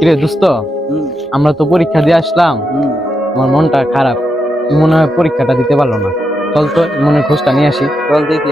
কিরে দোস্ত আমরা তো পরীক্ষা দিয়ে আসলাম। আমার মনটা খারাপ। মনে হয় পরীক্ষাটা দিতে পারল না। চল তো মনের খোঁজটা নিয়ে আসি। চল দেখি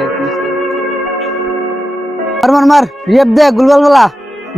মার মার মার রিয়েপ দে গুলবাল ফালা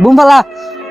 বুম ফালা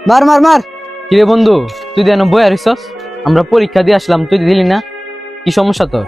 মার মার মার। কিরে বন্ধু তুই যেন বই আরিসস আমরা পরীক্ষা দিয়ে আসলাম তুই দিলি না? কি সমস্যা তোর?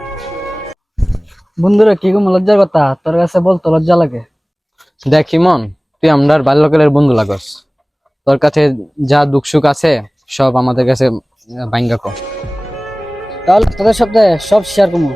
বন্ধুরা কি কম লজ্জার কথা? তোর কাছে বলতো লজ্জা লাগে। দেখ ইমন তুই আমরার বাল্যকালের বন্ধু লাগস। তোর কাছে যা দুঃখ সুখ আছে সব আমাদের কাছে বাইঙ্গা কর তাহলে তোদের সপ্তাহে সব শেয়ার করব।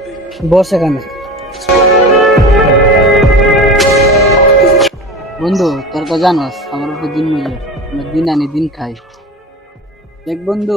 বস এখানে। বন্ধু তোর তো জানোস আমার উপর দিন মজুর। আমরা দিন আনি দিন খাই। দেখ বন্ধু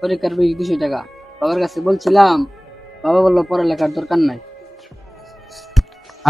পরীক্ষার বই দুশো টাকা। বাবার কাছে বলছিলাম বাবা বলল পড়ালেখার দরকার নাই।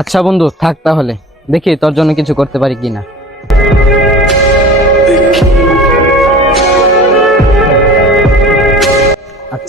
আচ্ছা বন্ধু থাক তাহলে। দেখি তোর জন্য কিছু করতে পারি কিনা।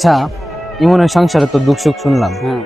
আচ্ছা ইমনের সংসারে তো দুঃখ সুখ শুনলাম। হ্যাঁ।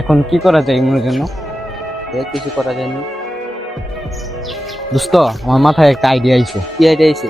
এখন কি করা যায় ইমনের জন্য? কিছু করা যায়নি। দোস্ত আমার মাথায় একটা আইডিয়া আইছে। কি আইডিয়া আইছে?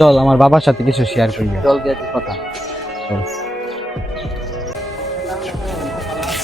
চল আমার বাবার সাথে কিছু শেয়ার করি। চল গিয়ে কথা।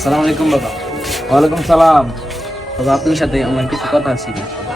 সালাম আলাইকুম বাবা। ওয়ালাইকুম সালাম। বাবা আপনার সাথে আমার কিছু কথা আছে।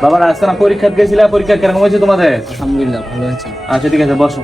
বাবা আজকে না পরীক্ষা গেছিলা পরীক্ষা কেরকম হয়েছে তোমাদের? আলহামদুলিল্লাহ ভালো হয়েছে আচ্ছা ঠিক আছে বসো।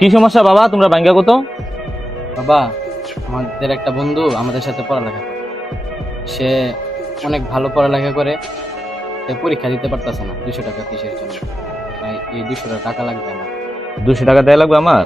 কি সমস্যা বাবা? তোমরা ব্যাংকে কত? বাবা আমাদের একটা বন্ধু আমাদের সাথে পড়ালেখা করে। সে অনেক ভালো পড়ালেখা করে সে পরীক্ষা দিতে পারতেছে না দুশো টাকা কিসের জন্য? এই দুশো টাকা লাগবে আমার। দুশো টাকা দেওয়া লাগবে আমার?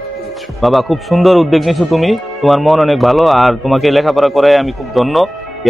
বাবা খুব সুন্দর উদ্যোগ নিছো তুমি। তোমার মন অনেক ভালো আর তোমাকে লেখাপড়া করে আমি খুব ধন্য।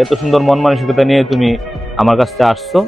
এত সুন্দর মন মানসিকতা নিয়ে তুমি আমার কাছে আসছো।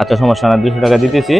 আচ্ছা সমস্যা না দুশো টাকা দিতেছি।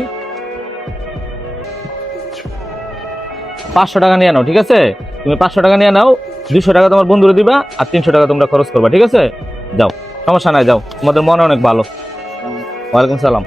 পাঁচশো টাকা নিয়ে নাও ঠিক আছে? তুমি পাঁচশো টাকা নিয়ে নাও দুশো টাকা তোমার বন্ধুরে দিবা আর তিনশো টাকা তোমরা খরচ করবা ঠিক আছে? যাও সমস্যা নাই যাও। তোমাদের মনে অনেক ভালো। ওয়ালাইকুম সালাম।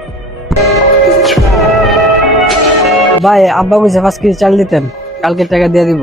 ভাই আব্বা বুঝে পাঁচ কেজি চাল দিতেন কালকে টাকা দিয়ে দিব।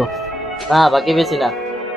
না বাকি বেশি না।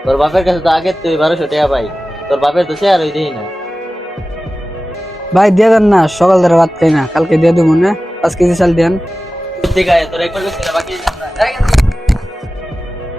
তোর বাপের কাছে তো আগে তুই বারোশো টাকা পাই। তোর বাপের তো সে আর ওই দিই না। ভাই দিয়ে দেন না সকাল ধরে ভাত খাই না কালকে দিয়ে দিব না। পাঁচ কেজি চাল দেন। ঠিক আছে তোর একবার বেশি না বাকি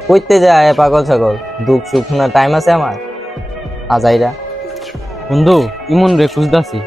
কইতে যায় পাগল ছাগল দুঃখ সুখ শোনার টাইম আছে আমার? আজাইরা বন্ধু ইমন রে খুঁজতাছি।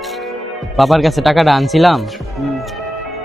বাবার কাছে টাকাটা আনছিলাম।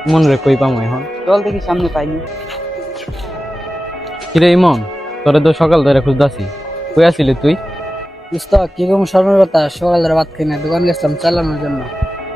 ইমন রে কই পামো এখন? চল দেখি সামনে পাইনি কিরে ইমন তোরে তো সকাল ধরে খুঁজতাছি। কই আসিলি তুই? দোস্ত কি কম স্মরণের কথা সকাল ধরে ভাত খাই না দোকান গেছিলাম চালানোর জন্য।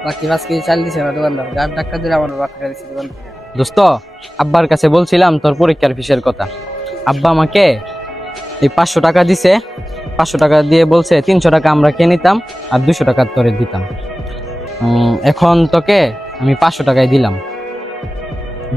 বাকি পাঁচ কেজি চাল দিছে না দোকানদার? গাড় ডাক্তার দিলে আমার বাকি দিছে দোকান দোস্ত আব্বার কাছে বলছিলাম তোর পরীক্ষার ফিসের কথা। আব্বা আমাকে এই পাঁচশো টাকা দিছে, পাঁচশো টাকা দিয়ে বলছে, তিনশো টাকা আমরা কে নিতাম আর দুশো টাকা তোরে দিতাম। এখন তোকে আমি পাঁচশো টাকায় দিলাম।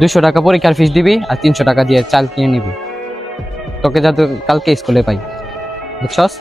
দুশো টাকা পরীক্ষার ফিস দিবি আর তিনশো টাকা দিয়ে চাল কিনে নিবি। তোকে যাতে কালকে স্কুলে পাই। বুঝছস?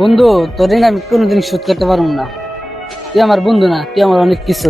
বন্ধু, তোর ঋণ আমি কোনোদিন শোধ করতে পারব না। তুই আমার বন্ধু না, তুই আমার অনেক কিছু।